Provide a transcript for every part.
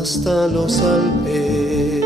hasta los Alpes.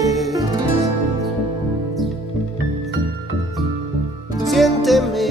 Siénteme.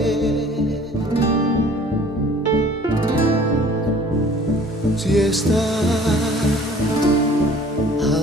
Si está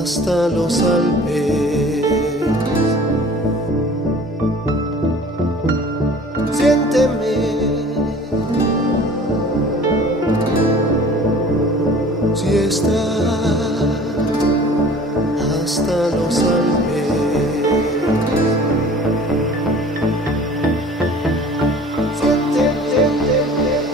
hasta los Alpes.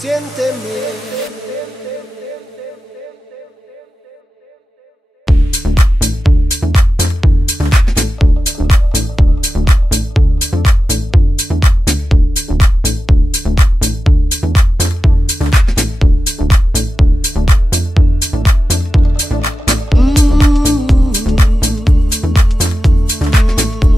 Siénteme.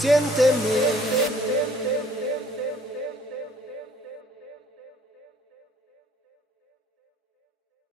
siénteme.